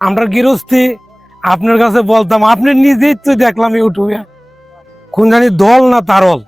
আমরা গৃহস্থী আপনার কাছে বলতাম আপনি নিজেই তো দেখলাম ইউটিউবে। কোন জানি দল না তারল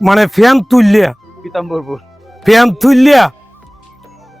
মানে ফ্যান তুললিয়া। পিতাম্বরপুর। ফ্যান তুললিয়া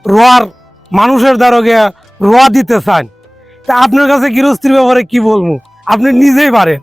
রোয়ার মানুষের দ্বারা গিয়া রোয়া দিতে চান। তা আপনার কাছে গৃহস্থীর ব্যাপারে কি বলব? আপনি নিজেই পারেন।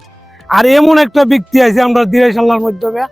আর এমন একটা ব্যক্তি আছে আমরা দিরাইশাল্লার মাধ্যমে।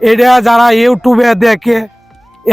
এটা যারা ইউটিউবে দেখে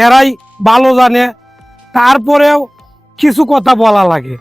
এরাই ভালো জানে। তারপরেও কিছু কথা বলা লাগে।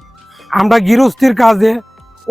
আমরা গৃহস্থির কাজে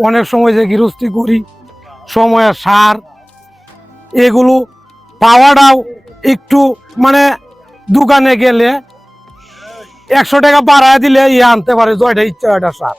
অনেক সময় যে গৃহস্থী করি সময়ে সার, এগুলো পাওয়াটাও একটু মানে দোকানে গেলে একশো টাকা বাড়ায় দিলে ইয়ে আনতে পারে জয়টা ইচ্ছা এটা সার।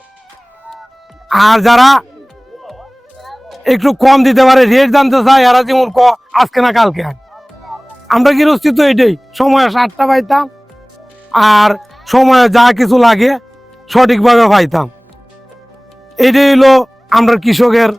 আর যারা একটু কম দিতে পারে রেট জানতে চায়, এরা যেমন ক, আজকে না কালকে আমরা গৃহস্থী তো এটাই সময় সারটা পাইতাম। আর সময়ে যা কিছু লাগে, সঠিকভাবে পাইতাম। এটাই হলো আমরা কৃষকের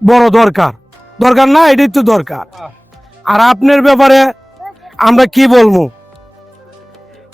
বড় দরকার। দরকার না, এটাই তো দরকার। আর আপনার ব্যাপারে আমরা কি বলব?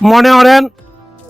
মনে করেন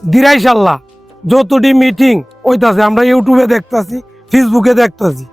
দিরাইশাল্লাহ যতটি মিটিং ওইতাছে আমরা ইউটিউবে দেখতাছি ফেসবুকে দেখতাছি।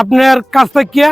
আপনার কাছ থেকে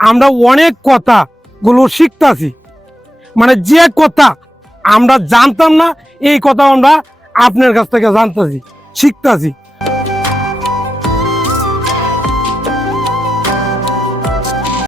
আমরা অনেক কথা গুলো শিখতাছি। মানে যে কথা আমরা জানতাম না এই কথা আমরা আপনার কাছ থেকে জানতেছি শিখতাছি।